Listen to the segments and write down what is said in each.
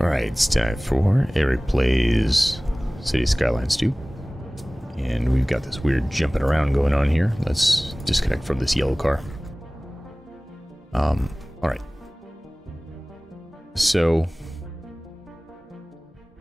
Alright, it's time for Eric Plays City Skylines 2. And we've got this weird jumping around going on here. Let's disconnect from this yellow car. Um, alright. So,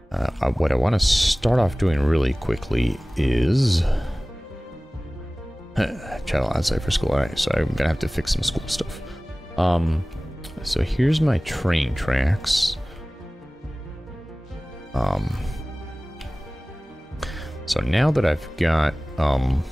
uh, uh, what I want to start off doing really quickly is travel outside for school. Alright, so I'm gonna have to fix some school stuff. Um, so here's my train tracks. Um, so now that I've got, um,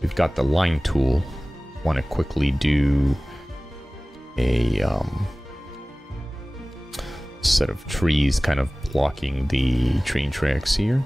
we've got the line tool, want to quickly do a um, set of trees kind of blocking the train tracks here.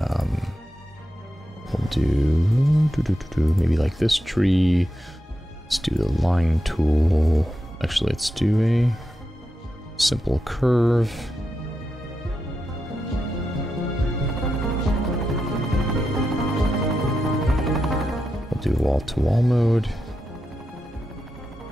Um, we'll do, do, do, do, do maybe like this tree. Let's do the line tool. Actually, let's do a simple curve. We'll do wall-to-wall -wall mode.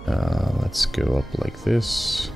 Uh, let's go up like this.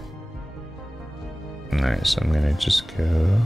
Alright, so I'm gonna just go...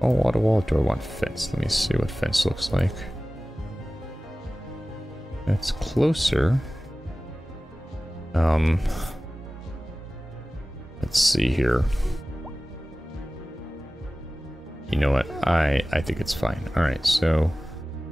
Oh, wall-to-wall, -wall. do I want fence? Let me see what fence looks like. That's closer. Um, let's see here. You know what? I I think it's fine. All right, so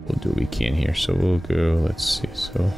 we'll do what we can here. So we'll go. Let's see. So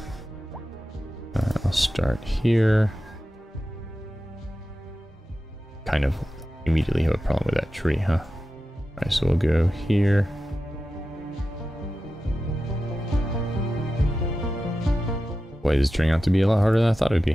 uh, I'll start here. Kind of immediately have a problem with that tree, huh? All right, so we'll go here. This turning out to be a lot harder than I thought it would be.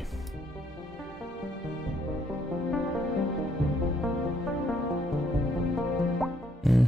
Hmm.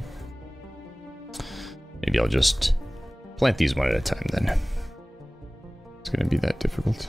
Maybe I'll just plant these one at a time then. It's going to be that difficult.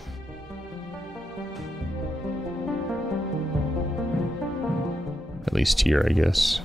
At least here, I guess.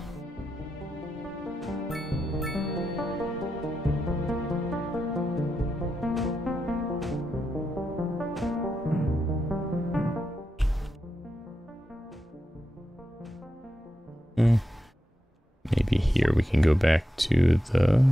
Go back to the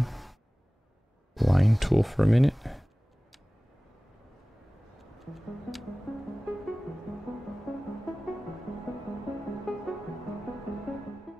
line tool for a minute.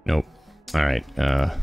Nope. Alright, uh...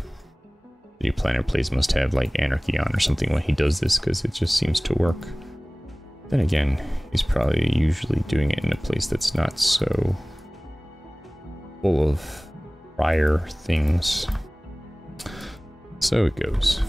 The new planner plays must have, like, anarchy on or something when he does this, because it just seems to work. Then again, he's probably usually doing it in a place that's not so... full of prior things. So it goes.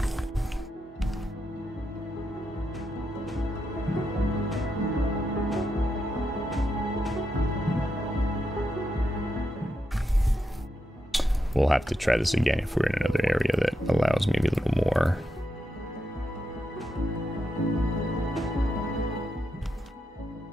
We'll have to try this again if we're in another area that allows maybe a little more.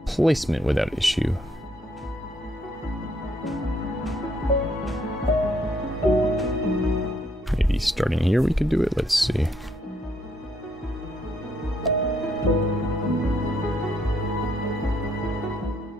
Placement without issue. Starting here we could do it. Let's see.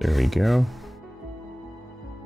There we go.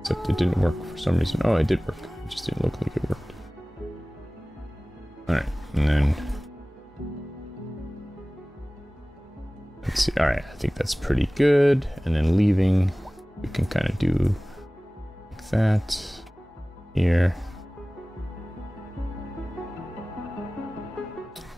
Except it didn't work for some reason. Oh, it did work. It just didn't look like it worked. Alright, and then... Let's see. Alright, I think that's pretty good. And then leaving, we can kind of do like that. Here.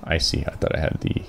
I see. I thought I had the...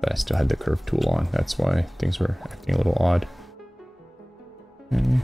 But I still had the curve tool on. That's why things were acting a little odd. Hmm.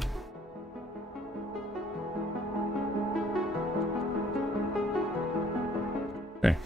Okay. Okay.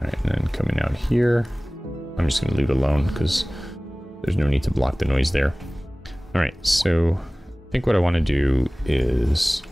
Alright, and then coming out here. I'm just going to leave it alone because there's no need to block the noise there. Alright, so I think what I want to do is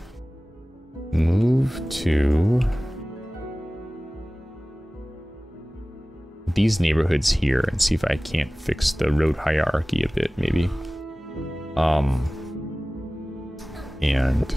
move to these neighborhoods here and see if I can't fix the road hierarchy a bit, maybe. Um, and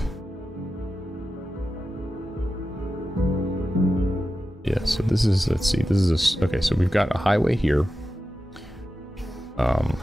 yeah, so this is, let's see, this is a, okay, so we've got a highway here. Um,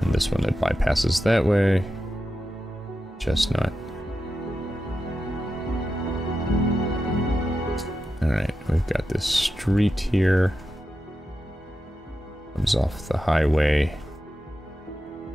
and this one that bypasses that way. Chestnut. We've got this street here. Comes off the highway.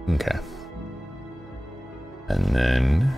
Okay. And then...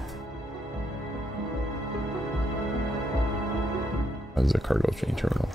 How's the cargo train terminal?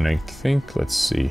And I think, let's see.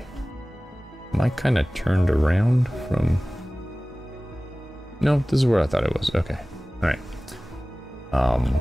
Am I kind of turned around from... No, this is where I thought it was. Okay. Alright. Um...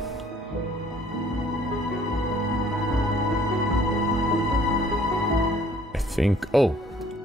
I think... Oh,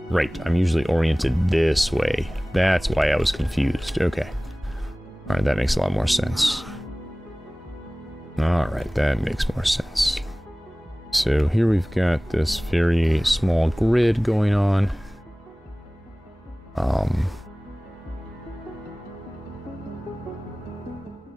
right. I'm usually oriented this way. That's why I was confused. Okay. Alright, that makes a lot more sense. Alright, that makes more sense. So here we've got this very small grid going on. Um,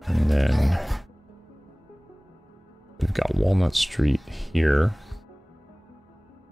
and then we've got Walnut Street here.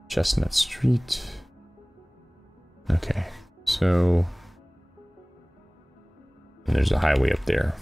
Chestnut Street. Okay, so there's a highway up there.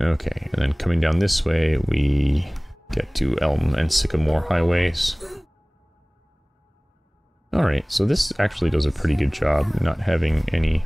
Okay, and then coming down this way, we get to Elm and Sycamore highways. Alright, so this actually does a pretty good job not having any...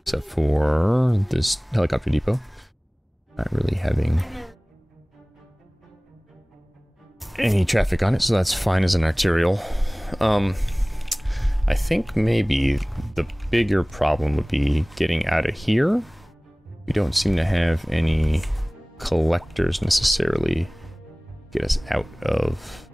Except for this helicopter depot. Not really having any traffic on it, so that's fine as an arterial. Um, I think maybe the bigger problem would be getting out of here. We don't seem to have any collectors necessarily get us out of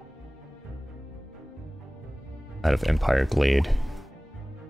out of Empire Glade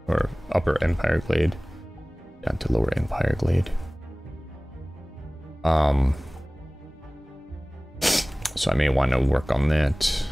or Upper Empire Glade down to Lower Empire Glade. Um, so I may want to work on that.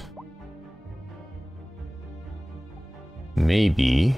Maybe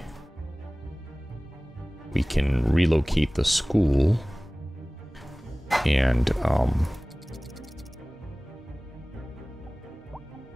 we can relocate the school and um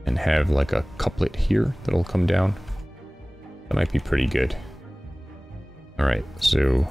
and have like a couplet here that'll come down. That might be pretty good. Alright, so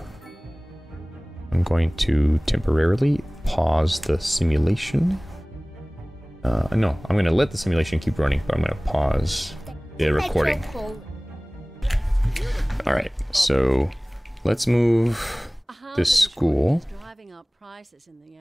I'm going to temporarily pause the simulation. Uh, no, I'm going to let the simulation keep running, but I'm going to pause the recording. Alright, so let's move this school.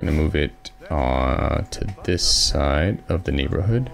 I'm gonna move it uh, to this side of the neighborhood.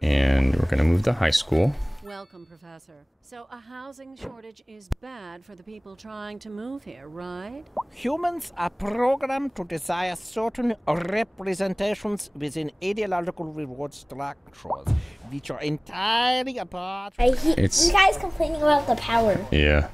And we're gonna move the high school. Welcome, Professor. So a housing shortage is bad for the people trying to move here, right? Humans are programmed to desire certain representations within ideological reward structures, which are entirely apart. I hear It's- you guys complaining about the power. Yeah.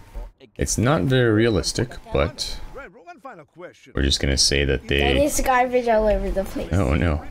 It's not very realistic, but One final question. We're just gonna say that they... it's garbage all over the place. Oh no.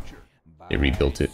They rebuilt it.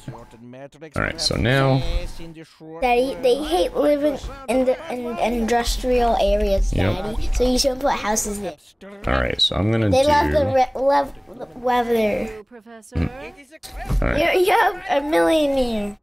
Alright, so now- Daddy, they hate living in the in industrial areas, Yep. Daddy. So you shouldn't put houses there. Alright, so I'm gonna They love the re- love weather. Hello, Professor. Alright, You're, you're a millionaire.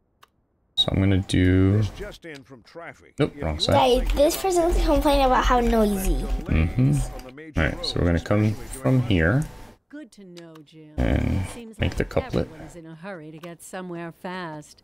So I'm gonna do... Just in from traffic. Nope, wrong side. Daddy, this person's complaining about how noisy. Mm-hmm. Alright, so we're gonna come from here. Good to know, Jim. And Seems make the couplet. Everyone's in a hurry to get somewhere fast.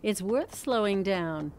It's worth slowing down.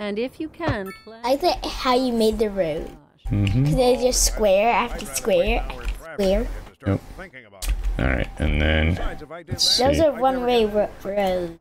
And if you can, plan. I like how you made the road. Mm-hmm. Cause they just square after square after square. Yep. Thinking about it. Alright, and then... Besides, if I did Let's that, Those are one-way ro- roads.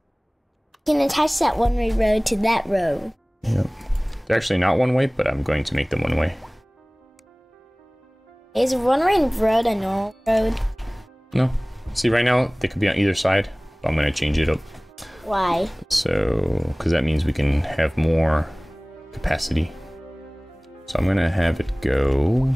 Can attach that one-way road to that road. Yep. They're actually not one way, but I'm going to make them one way. Is one-way road a normal road? No. See, right now, they could be on either side. I'm going to change it up. Why? So, because that means we can have more capacity. So I'm going to have it go...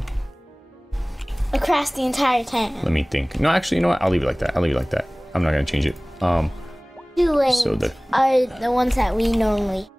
Across the entire town. Let me think. No, actually, you know what? I'll leave it like that. I'll leave it like that. I'm not going to change it. Um, Two lanes so the are the ones that we normally.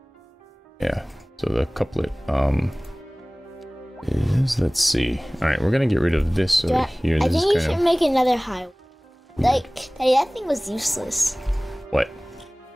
yeah, so the couplet um is let's see. All right, we're gonna get rid of this over Yeah, here. I This think you should make another highway. Like, that thing was useless. what?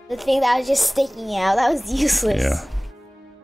The thing that was just sticking out, that was useless. Yeah.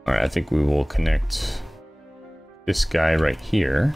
All right, I think we will connect this guy right here.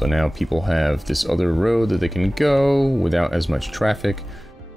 So now people have this other road that they can go without as much traffic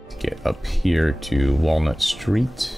to get up here to Walnut Street.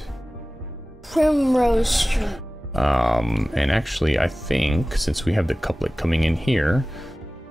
Primrose Street. Um, and actually, I think since we have the couplet coming in here,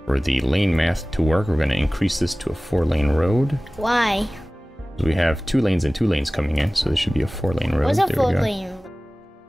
for the lane math to work, we're going to increase this to a four lane road. Why? We have two lanes and two lanes coming in, so this should be a four lane road. What's a There go. lane?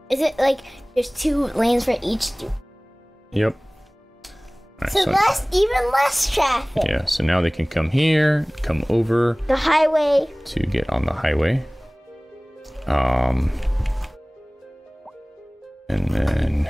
Is it like there's two lanes for each? Yep. Alright, So so, that's even less traffic. yeah, so now they can come here, come over The highway. to get on the highway. Um, and then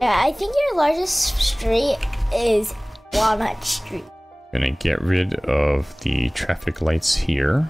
Yeah, I think your largest street is Walnut Street. gonna get rid of the traffic lights here.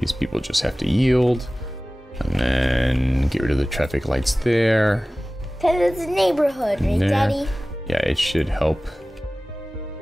These people just have to yield, and then get rid of the traffic lights there. Cause it's a neighborhood, right, There. Daddy? Yeah, it should help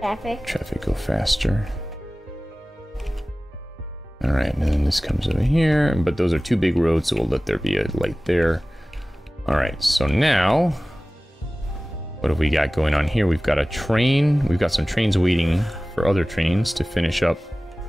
Traffic. traffic go faster. Alright, and then this comes over here, but those are two big roads, so we'll let there be a light there. Alright, so now, what have we got going on here? We've got a train, we've got some trains waiting for other trains to finish up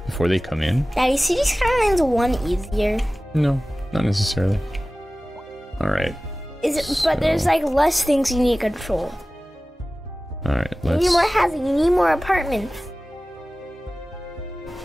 before they come in. Daddy, City Skylines one easier. No, not necessarily. Alright, Is it? But there's like less things you need to control. alright, You need more housing. You need more apartments.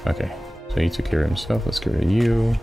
Okay, so he took care of himself, let's get rid of you.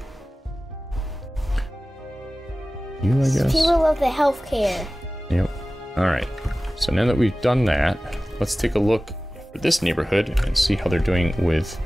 You, I guess? People love the healthcare. Yep. All right. So now that we've done that, let's take a look for this neighborhood and see how they're doing with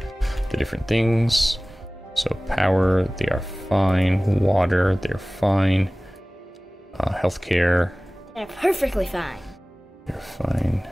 the different things. So power, they are fine. Water, they're fine. Uh, healthcare, They're perfectly fine. they're fine.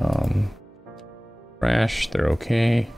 Um, trash, they're okay.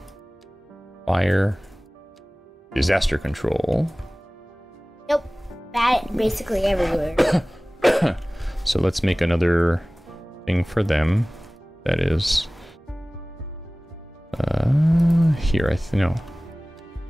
Fire, disaster control. Nope. Bad basically everywhere. So let's make another thing for them. That is uh, here. I think no.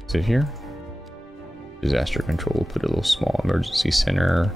Is it here? Disaster control. We'll put a little small emergency center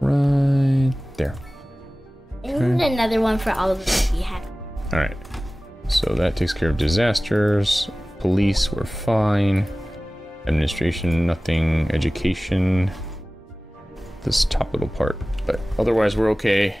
right there. And another one for all of us. All right. So that takes care of disasters. Police, we're fine. Administration, nothing. Education, this top little part. But otherwise, we're okay.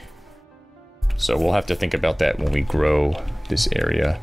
So we'll have to think about that when we grow this area.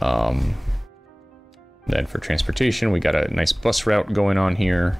Um, then for transportation, we got a nice bus route going on here.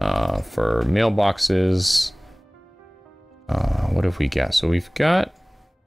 Uh, for mailboxes, uh, what have we got? So we've got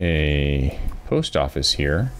a post office here.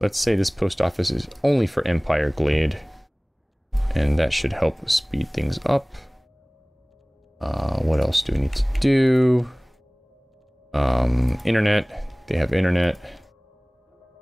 Let's say this post office is only for Empire Glade, and that should help speed things up. Uh, what else do we need to do? Um, internet. They have internet.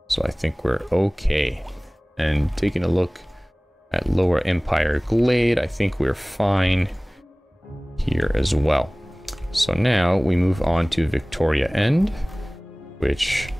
So I think we're okay. And taking a look at Lower Empire Glade, I think we're fine here as well. So now we move on to Victoria End, which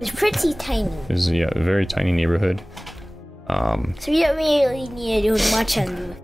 It's pretty tiny. is yeah, a very tiny neighborhood. Um, So we don't really need to do much on it.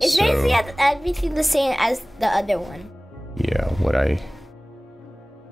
It's So- basically everything the same as the other one. yeah, what I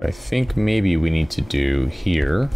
I think maybe we need to do here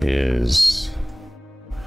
is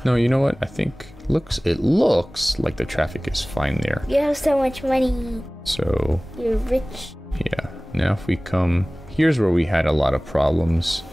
no, you know what? I think looks it looks like the traffic is fine there. You have so much money. So You're rich. Yeah. Now if we come, here's where we had a lot of problems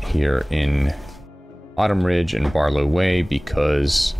here in Autumn Ridge and Barlow Way because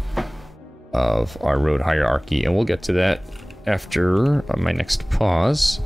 of our road hierarchy, and we'll get to that after uh, my next pause.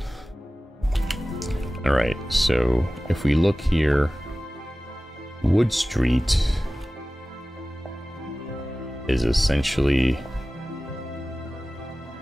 All right. So if we look here, Wood Street is essentially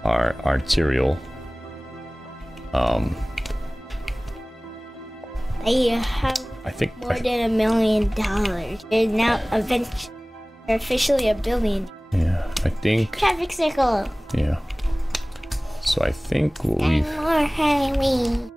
our arterial Um, They have I think more than a million dollars. They're now eventually, they're officially a billion. yeah, I think Traffic circle. yeah. So I think what And we've more Halloween.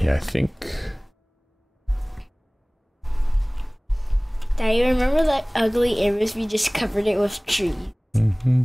yeah, I think Daddy, remember that ugly image we just covered it with trees? Mm hmm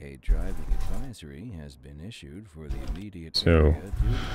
A driving advisory has been issued for the immediate So, area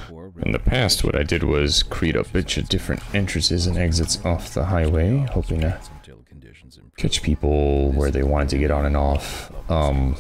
due In the past, what I did was create a bunch of different entrances and exits off the highway, hoping to until conditions improve. catch people where they wanted to get on and off. Um,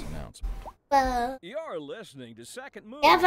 Well, You're listening to Second Move. yeah,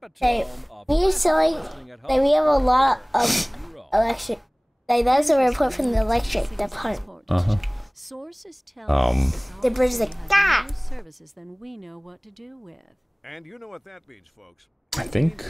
but they, we are selling, like, we have a lot of electric, like, that's a report from the electric department. uh-huh. Sources tell Um, us The bridge is like, "Ah!" services than we know what to do with. And you know what that means, folks. I think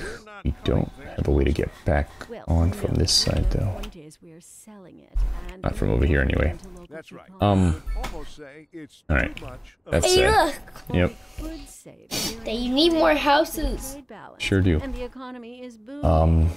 we don't have a way to get back on from this side, though. point is we're selling it, and Not from over here, anyway. into local That's right. supply. Um, Almost say it's All right. too much That's Hey, uh, look! Yep, Could that we're That in you need more houses. Sure do. And the economy is booming. um,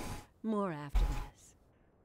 More after this.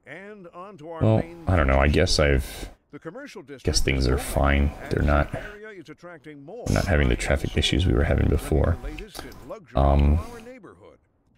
And on to our well, main I don't know. I guess I've The commercial district guess things are fine. They're not area is attracting more not having the traffic issues we were having before. the latest in luxury Um, for our neighborhood.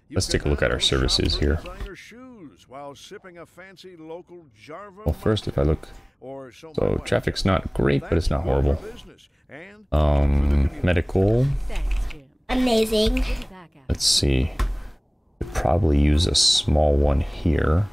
You let's take a look at our services here. designer shoes while sipping a fancy local java Well, first, if I look, so my so wife traffic's not great, but it's not horrible. for business. And Um, medical. Amazing. Put it back out. Let's see. Could probably use a small one here.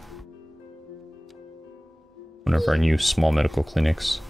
One of our new small medical clinics.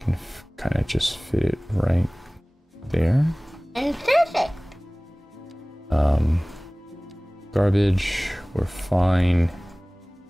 Can kind of just fit it right there. And perfect. Um, garbage, we're fine.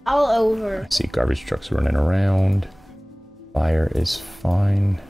All over. I see garbage trucks running around. Fire is fine.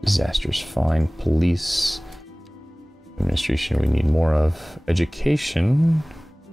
Disaster's fine. Police. Administration, we need more of. Education,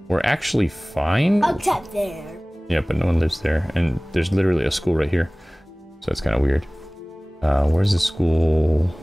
we're actually fine. Except there. Yeah, but no one lives there, and there's literally a school right here, so that's kind of weird. Uh, where's the school?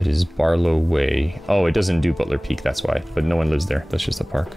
It is Barlow Way. Oh, it doesn't do Butler Peak, that's why. But no one lives there. That's just a park.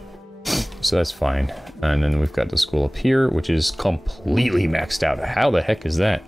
So that's fine. And then we've got the school up here, which is completely maxed out. How the heck is that?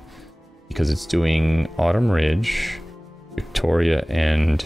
Because it's doing Autumn Ridge, Victoria, and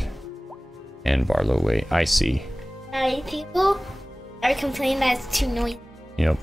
and Barlow Way. I see. Uh, people are complaining that it's too noisy. Yep.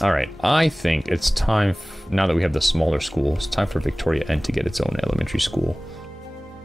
All right. I think it's time, f- now that we have the smaller school, it's time for Victoria End to get its own elementary school.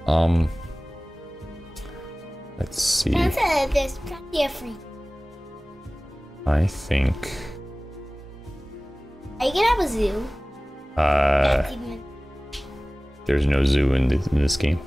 Um, let's see. There's plenty of free. I think, I can have a zoo. uh, even- there's no zoo in this, in this game.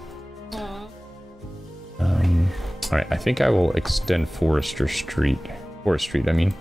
Um, all right. I think I will extend Forester Street. Forest Street, I mean.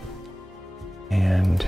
And,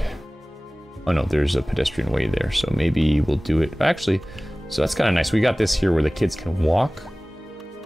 oh no, there's a pedestrian way there, so maybe we'll do it. Actually, so that's kind of nice. We got this here where the kids can walk.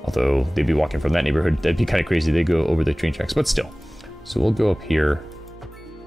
Although they'd be walking from that neighborhood, that'd be kind of crazy. They go over the train tracks, but still. So we'll go up here,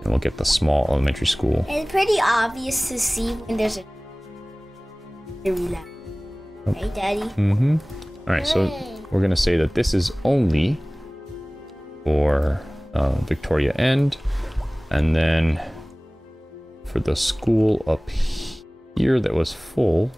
and we'll get the small elementary school. It's pretty obvious to see when there's a loud. Right, Daddy? Mm-hmm. All right, so we're gonna say that this is only for uh, Victoria End, and then for the school up here that was full,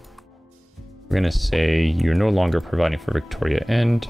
we're gonna say you're no longer providing for Victoria End,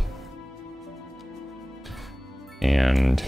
and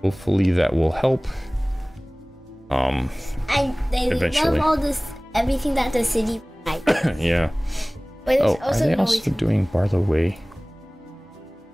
hopefully that will help. Um, And they Eventually. love all this, everything that the city provides. yeah. But Oh, are also they also doing Barlow Way?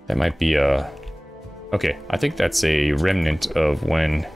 That might be a. Okay, I think that's a remnant of when.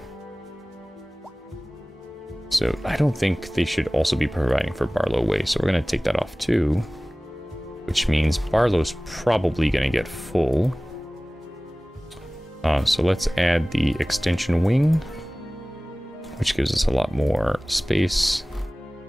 So I don't think they should also be providing for Barlow Way, so we're gonna take that off too. Which means Barlow's probably gonna get full. Uh, so let's add the extension wing, which gives us a lot more space.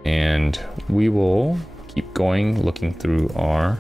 And we will keep going, looking through our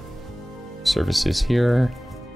services here.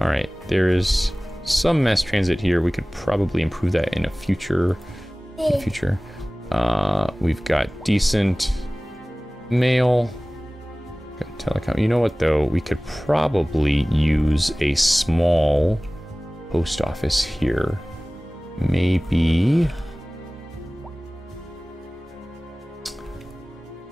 All right, there is some mass transit here. We could probably improve that in a future. In the future, uh, we've got decent mail, got telecom. You know what though? We could probably use a small post office here. Maybe.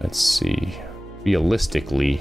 Let's see. Realistically,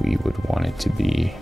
we would want it to be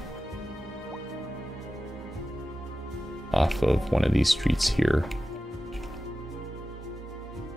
off of one of these streets here.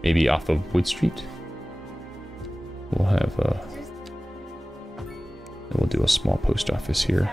Maybe off of Wood Street. We'll have a. We'll do a small post office here.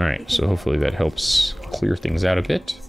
Alright, so hopefully that helps clear things out a bit.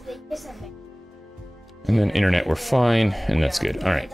And then internet, we're fine, and that's good. Alright.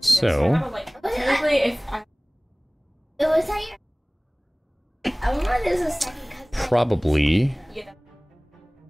So, Technically, if I... It was that your... I wonder if there's a second cousin. Probably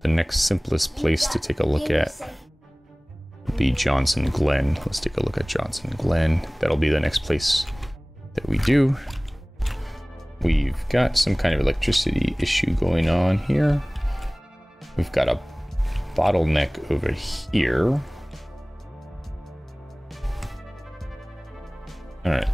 the next simplest place to take a look at would be Johnson Glen. Let's take a look at Johnson Glen. That'll be the next place that we do. We've got some kind of electricity issue going on here. We've got a bottleneck over here. Alright.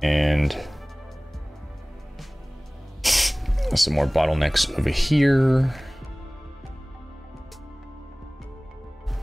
And some more bottlenecks over here.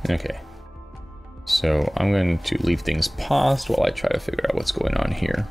Okay. So I'm going to leave things paused while I try to figure out what's going on here.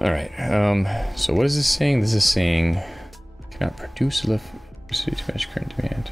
All right. Um, so what is this saying? This is saying cannot produce electricity to match current demand.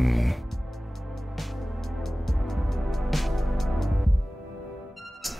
Um,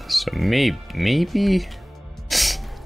so maybe maybe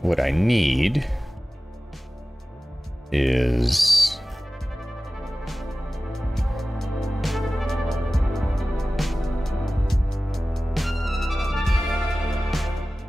what I need is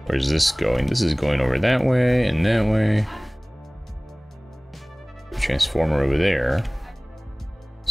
where's this going? This is going over that way and that way. Transformer over there.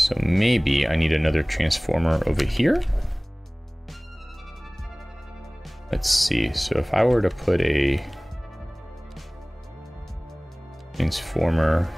So maybe I need another transformer over here. Let's see. So if I were to put a transformer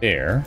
there,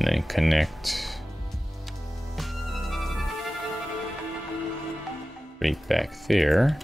and then connect right back there,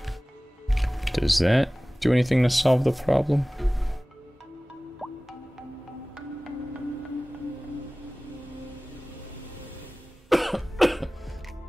does that do anything to solve the problem?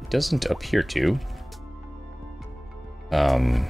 Doesn't appear to. Um,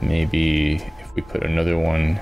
maybe if we put another one.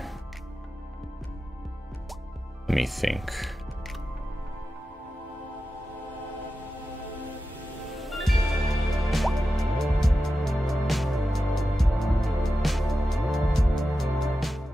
Let me think.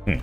Hmm.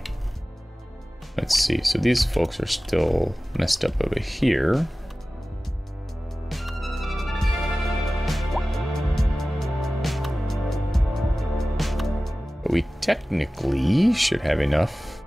Let's see. So these folks are still messed up over here. Technically should have enough.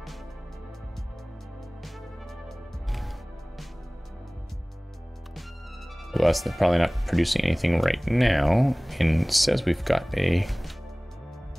Well, that's probably not producing anything right now. And says we've got a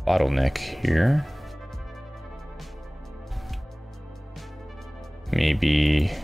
bottleneck here. Maybe...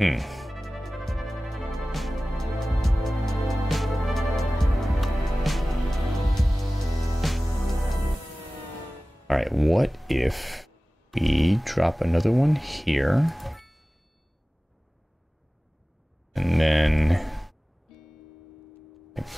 Hmm. If we drop another one here? And then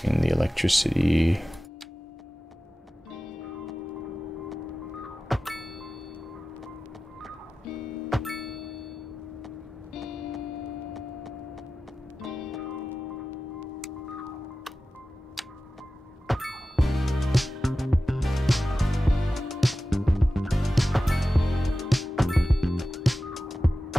bring the electricity.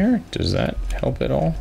Repair? Does that help at all?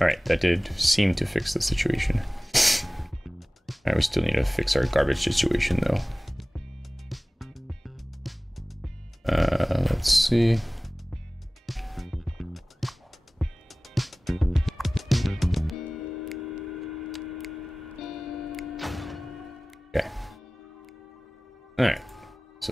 Alright, that did seem to fix the situation. Alright, we still need to fix our garbage situation though. Uh, let's see.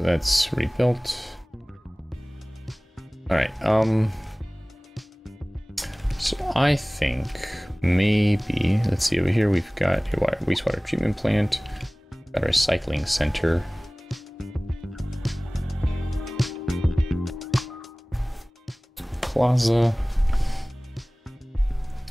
That's rebuilt. Alright, um... So I think maybe, let's see over here, we've got a wastewater treatment plant, got a recycling center. Plaza.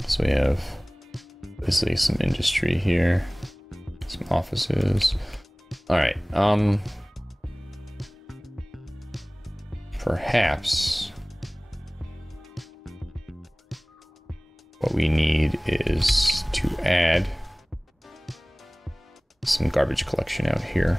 So we have basically some industry here, some offices. All right, um, perhaps what we need is to add some garbage collection out here.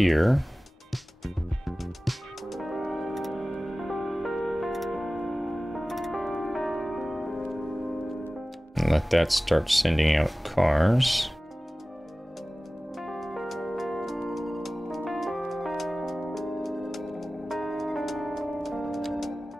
Here. And let that start sending out cars.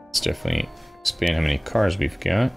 Let's definitely expand how many cars we've got.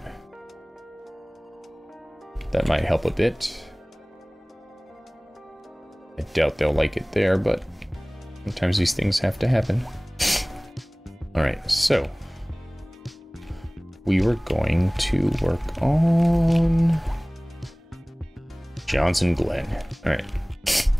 That might help a bit. I doubt they'll like it there, but sometimes these things have to happen. Alright, so we were going to work on Johnson Glen. Alright.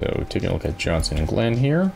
So taking a look at Johnson Glen here.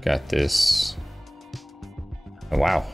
Got this. Oh, wow.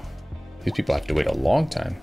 These people have to wait a long time.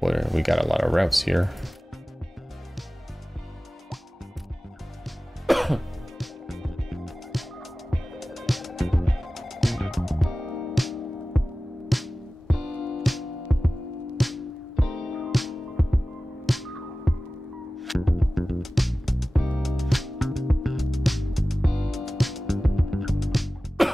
What we got a lot of routes here.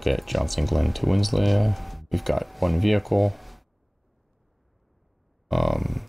Look at Johnson Glen to Winslow, we've got one vehicle. Um,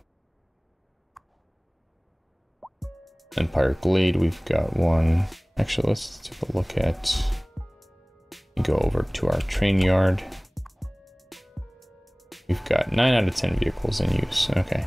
Empire Glade, we've got one. Actually, let's take a look at. Go over to our train yard. We've got nine out of ten vehicles in use. Okay.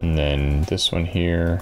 And then this one here,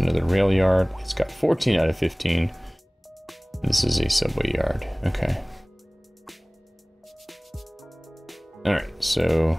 another rail yard. It's got 14 out of 15. This is a subway yard. Okay. All right, so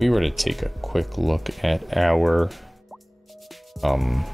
we were to take a quick look at our um,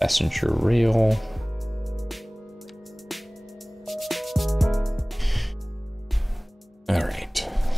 passenger rail.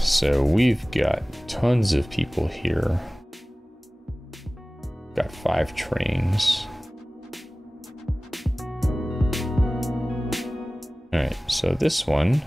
So we've got tons of people here. Got five trains. All right, so this one,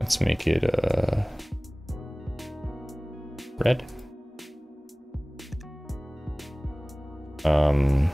let's make it uh, red. Um,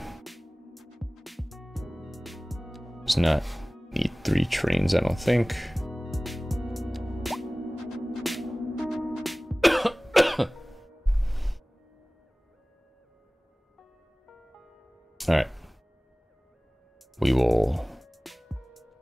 does not need three trains, I don't think.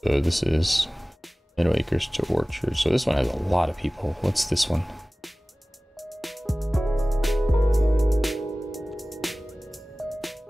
So this is Meadow Acres to Orchard. So this one has a lot of people. What's this one?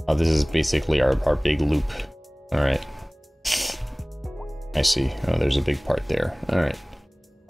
Oh, this is basically our, our big loop. Alright. I see. Oh, there's a big part there. Alright.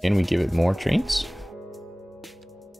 Can we give it more trains?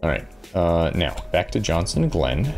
Alright. Uh, now, back to Johnson Glen.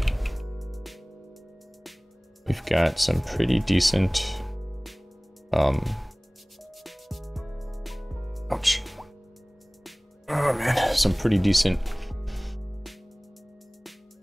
We've got some pretty decent... Um... Some pretty decent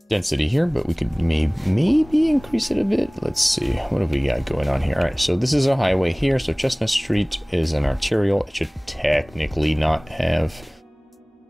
density here, but we could may maybe increase it a bit. Let's see, what have we got going on here? All right, so this is a highway here. So Chestnut Street is an arterial. It should technically not have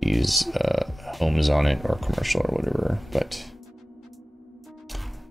these uh, homes on it or commercial or whatever, but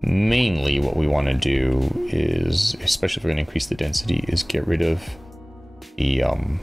mainly what we want to do is, especially if we're going to increase the density, is get rid of the um,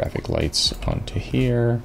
traffic lights onto here.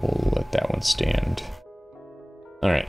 We'll let that one stand. All right.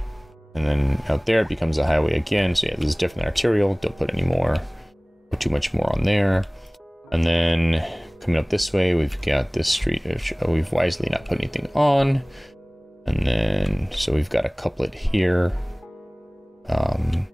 And then out there it becomes a highway again. So yeah, this is definitely arterial. Don't put any more or too much more on there. And then coming up this way, we've got this street, which uh, we've wisely not put anything on. And then, so we've got a couplet here. Um,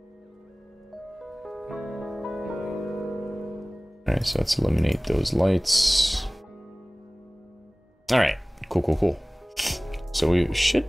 all right, so let's eliminate those lights. All right, cool, cool, cool. So we should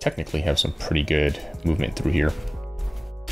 technically have some pretty good movement through here.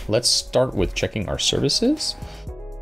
Let's start with checking our services.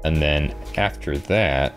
And then after that,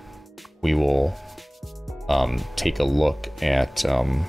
we will um, take a look at... Um,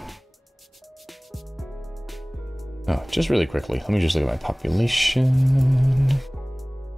oh, just really quickly, let me just look at my population.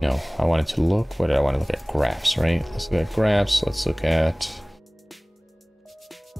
No, I wanted to look, what did I want to look at? Graphs, right? Let's look at graphs. Let's look at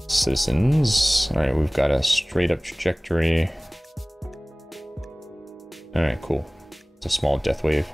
citizens. All right, we've got a straight up trajectory. All right, cool. It's a small death wave.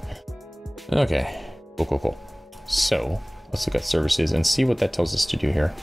Okay, cool, cool, cool. So let's look at services and see what that tells us to do here.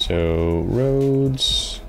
So roads,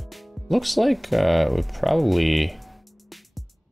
looks like uh, we probably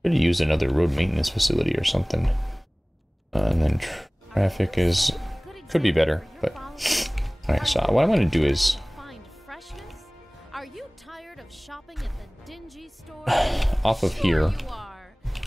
could use another road maintenance facility or something. Uh, and then traffic is, could be better, but all right, so what I'm gonna do is off of here.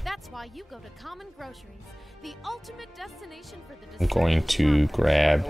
That's why you go to Common Groceries, the ultimate destination for the I'm going to grab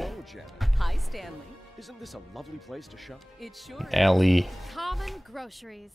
Hi Stanley. Isn't this a lovely place to shop? It sure alley. Common Groceries.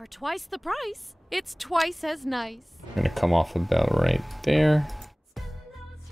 For twice the price, it's twice as nice. I'm gonna come off about right there.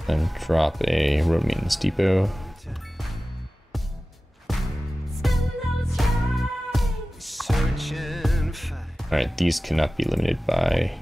And drop a road maintenance depot. Alright, these cannot be limited by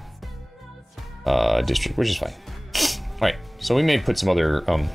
uh, district, which is fine. Alright, so we may put some other um,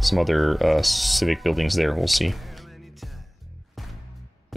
some other uh, civic buildings there, we'll see.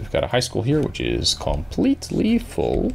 We've got a high school here, which is completely full.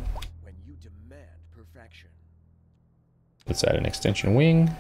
Let's add an extension wing.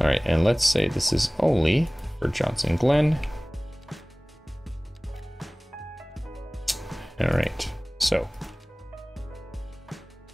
Alright, and let's say this is only for Johnson Glen. Alright. So,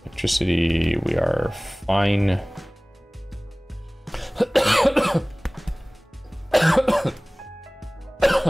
electricity, we are fine.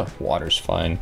Water's fine.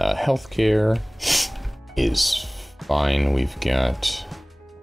Uh, healthcare is fine. We've got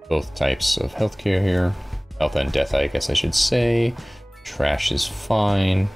both types of healthcare here. Health and death, I guess I should say. Trash is fine.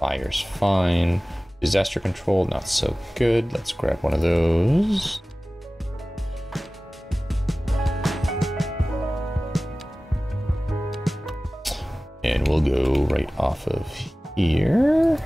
Fire's fine. Disaster control, not so good. Let's grab one of those. And we'll go right off of here.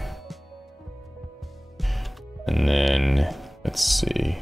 And then, let's see.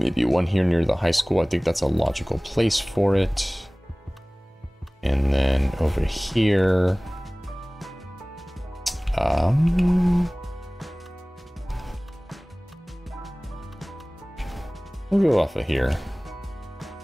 Maybe one here near the high school. I think that's a logical place for it. And then over here, um, we'll go off of here.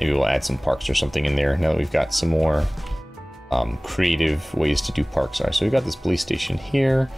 Maybe we'll add some parks or something in there now that we've got some more um, creative ways to do parks. All right, so we've got this police station here.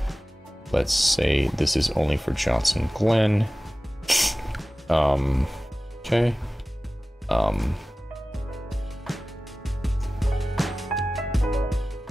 Let's say this is only for Johnson Glen. Um, okay. Um,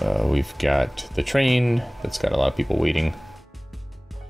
uh, we've got the train that's got a lot of people waiting.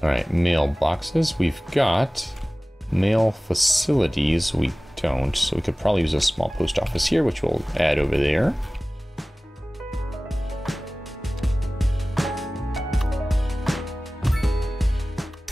All right, mailboxes. We've got mail facilities. We don't, so we could probably use a small post office here, which we'll add over there.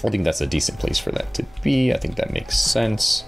I think that's a decent place for that to be. I think that makes sense.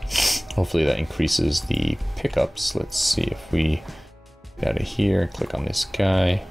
Hopefully that increases the pickups. Let's see if we get out of here, click on this guy.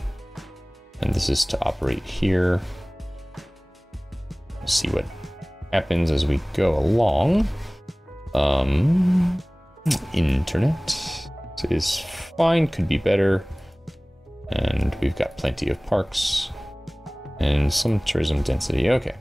And this is to operate here. See what happens as we go along. Um, internet is fine, could be better. And we've got plenty of parks and some tourism density. Okay.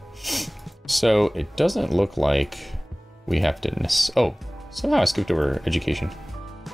So it doesn't look like we have to. Oh, somehow I skipped over education.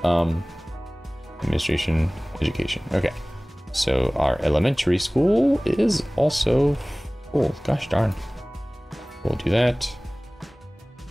Um, administration, education. Okay. So our elementary school is also full. Gosh darn. We'll do that,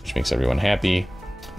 which makes everyone happy.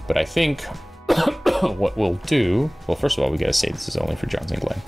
But I think what we'll do. Well, first of all, we gotta say this is only for Johnson Glen.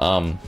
Um,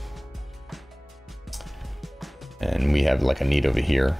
and we have like a need over here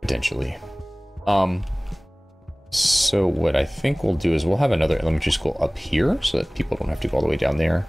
potentially. Um, so what I think we'll do is we'll have another elementary school up here so that people don't have to go all the way down there.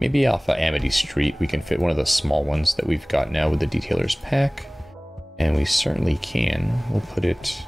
Maybe off of Amity Street, we can fit one of the small ones that we've got now with the detailer's pack. And we certainly can. We'll put it...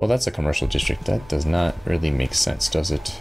Well, that's a commercial district. That does not really make sense, does it?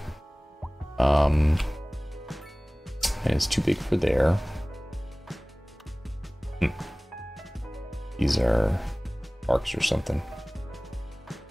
Um, and it's too big for there. Hmm. These are or something.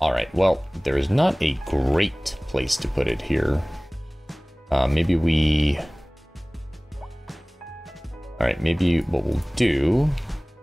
All right, well, there is not a great place to put it here. Uh, maybe we... All right, maybe what we'll do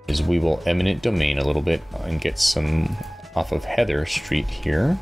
is we will eminent domain a little bit and get some off of Heather Street here.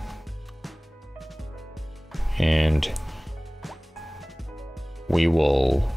And we will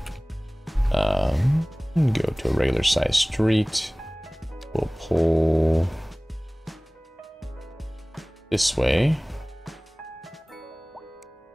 um, go to a regular size street. We'll pull this way.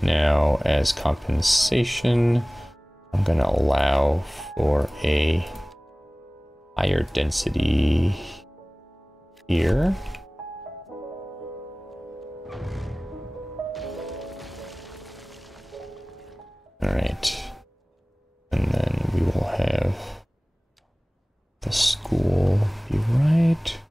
Now, as compensation, I'm going to allow for a higher density here. All right.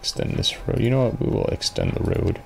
Extend this road. You know what? We will extend the road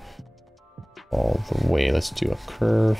all the way. Let's do a curve.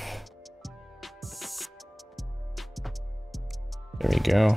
There we go.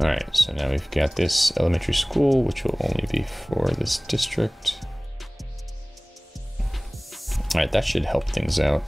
Alright, so now we've got this elementary school, which will only be for this district. Alright, that should help things out.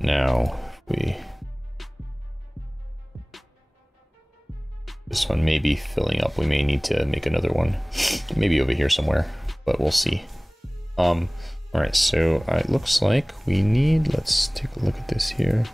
Now, we... This one may be filling up. We may need to make another one. Maybe over here somewhere, but we'll see. Um, Alright, so uh, it looks like we need... Let's take a look at this here.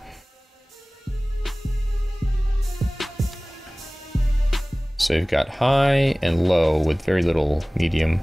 So you've got high and low with very little medium.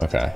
Okay.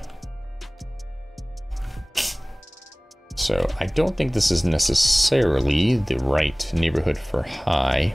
So I don't think this is necessarily the right neighborhood for high,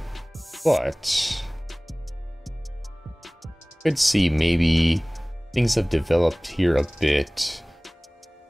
but could see maybe things have developed here a bit.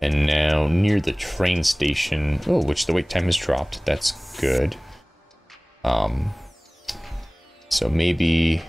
And now near the train station, oh, which the wait time has dropped. That's good. Um, so maybe...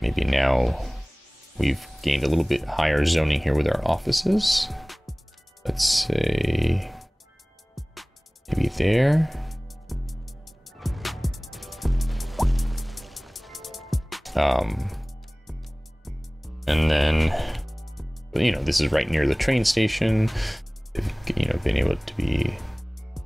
Maybe now we've gained a little bit higher zoning here with our offices. Let's say maybe there. Um, and then, you know, this is right near the train station. You know, been able to be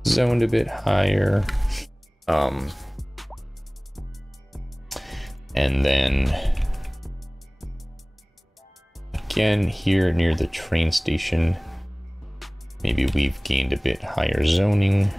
zoned a bit higher. Um, and then again here near the train station, maybe we've gained a bit higher zoning.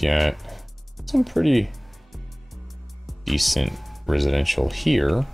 Got some pretty decent residential here.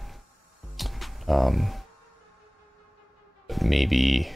Um, maybe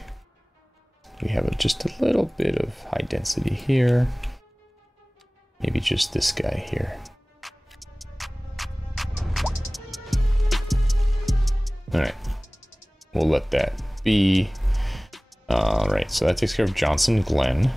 we have a, just a little bit of high density here. Maybe just this guy here. All right, we'll let that be. All right, so that takes care of Johnson Glen.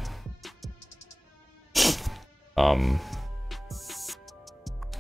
Um,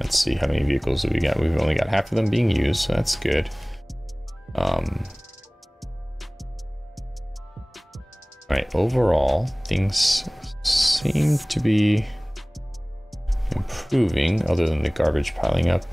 let's see how many vehicles have we got. We've only got half of them being used, so that's good. Um, all right, overall, things seem to be improving other than the garbage piling up.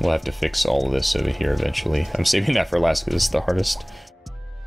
We'll have to fix all of this over here eventually. I'm saving that for last because it's the hardest.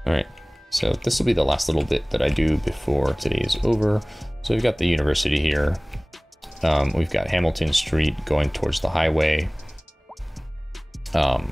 All right, so this will be the last little bit that I do before today is over. So we've got the university here. Um, we've got Hamilton Street going towards the highway. Um,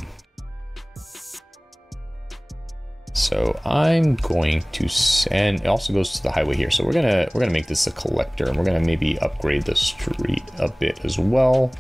so I'm going to send. It also goes to the highway here. So we're gonna we're gonna make this a collector, and we're gonna maybe upgrade the street a bit as well.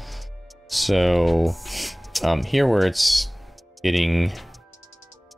So um, here where it's getting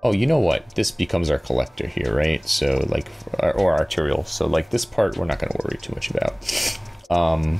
Oh, you know what? This becomes our collector here, right? So like, or arterial. So like this part, we're not going to worry too much about. Um,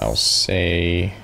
I'll say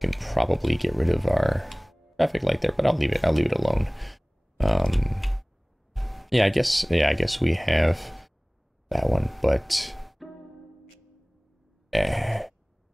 can probably get rid of our traffic light there, but I'll leave it. I'll leave it alone. Um, yeah, I guess. Yeah, I guess we have that one, but eh,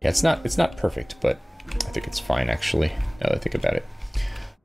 yeah, it's not. It's not perfect, but I think it's fine actually. Now that I think about it.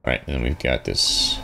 All right, and then we've got this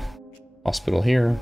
hospital here.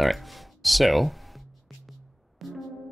All right, so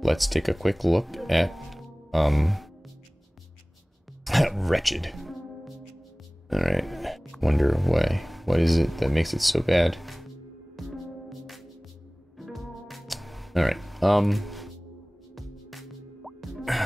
let's take a quick look at um wretched. All right, wonder why. What is it that makes it so bad? All right, um,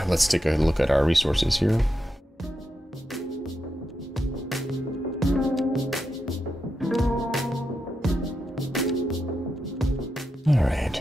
let's take a look at our resources here.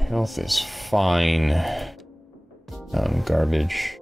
Health is fine. Um, garbage.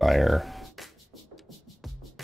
Fire.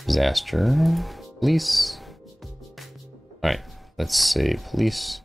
Disaster. Police. Alright, let's say police.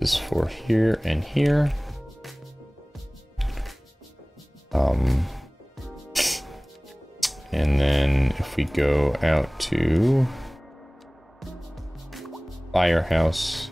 This for here and here. Um, and then if we go out to firehouse,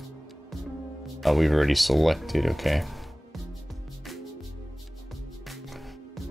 Oh, we've already selected, okay.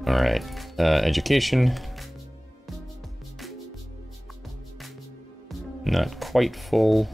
Alright, uh, education. Not quite full.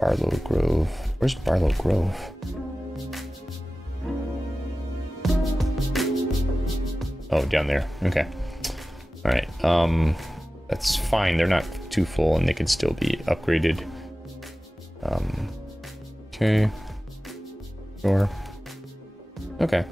Barlow Grove. Where's Barlow Grove? Oh, down there. Okay. Alright, um, that's fine. They're not too full and they can still be upgraded. Um, Okay. Sure. Okay.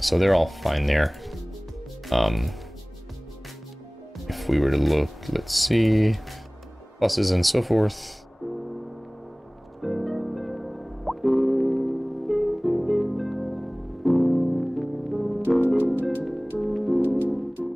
So they're all fine there. Um, if we were to look, let's see, buses and so forth.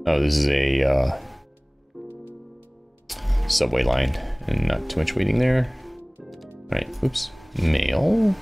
Oh, this is a uh, subway line and not too much waiting there. All right, oops mail.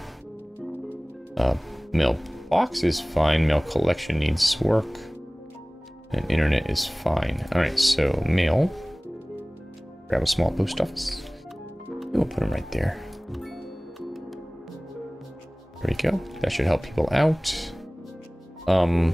Uh, mailbox is fine. Mail collection needs work. And internet is fine. Alright, so mail. Grab a small post office. We'll put them right there. There we go. That should help people out. Um.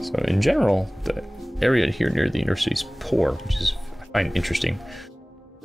So in general, the area here near the university is poor, which is I find interesting.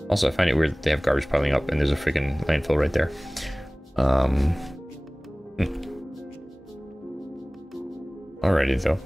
Also, I find it weird that they have garbage piling up and there's a freaking landfill right there. Um, hmm. Alrighty, though.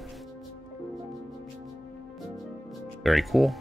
Very cool.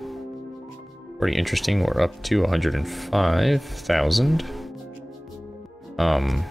Pretty interesting. We're up to 105,000. Um,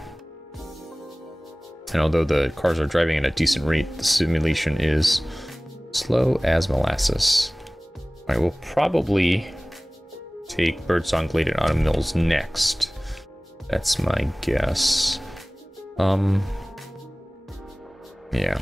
and although the cars are driving at a decent rate, the simulation is slow as molasses. Alright, we'll probably take Birdsong Glade and Autumn Mills next. That's my guess. Um. Yeah.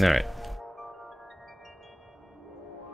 Alright.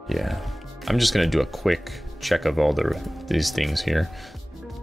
Yeah. I'm just gonna do a quick check of all the these things here.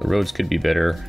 The roads could be better.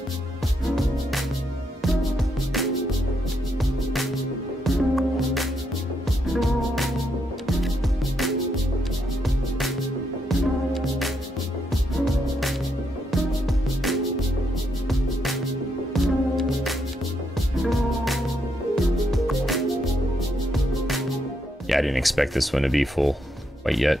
One to be full quite yet.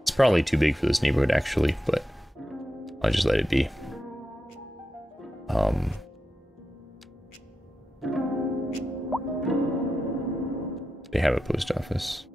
It's probably too big for this neighborhood actually, but I'll just let it be. Um, they have a post office.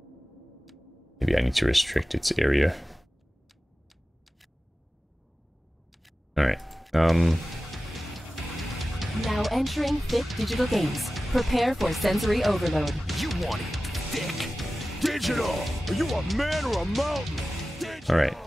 Maybe I need to restrict its area. Alright. Um, Now entering Fit Digital Games. Prepare for sensory overload. You want it thick. Digital! Are you a man or a mountain? Alright.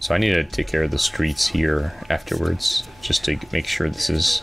So I need to take care of the streets here afterwards, just to make sure this is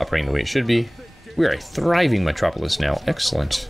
operating the way it should be. We are a thriving metropolis now. Excellent.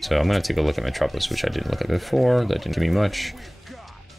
So I'm going to take a look at Metropolis, which I didn't look at before. That didn't give me much.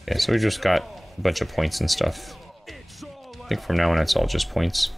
Yeah, so we just got a bunch of points and stuff. I think from now on it's all just points.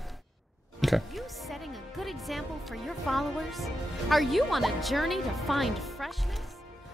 Okay. you setting a good example for your followers? Are you on a journey to find freshness?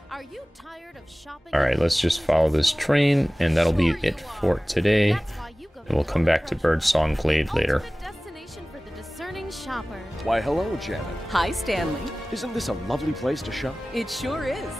Are you tired of shopping? Alright, let's just follow this train, and that'll be it for today. That's why you go And we'll come back to Birdsong Glade later. Destination for the discerning shopper. Why, hello, Janet. Hi, Stanley. Isn't this a lovely place to shop? It sure is.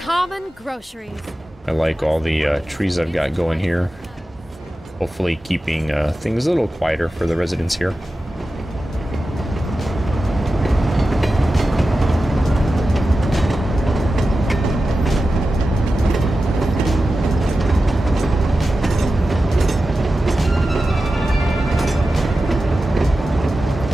Common groceries. I like all the uh, trees I've got going here. Hopefully keeping uh, things a little quieter for the residents here.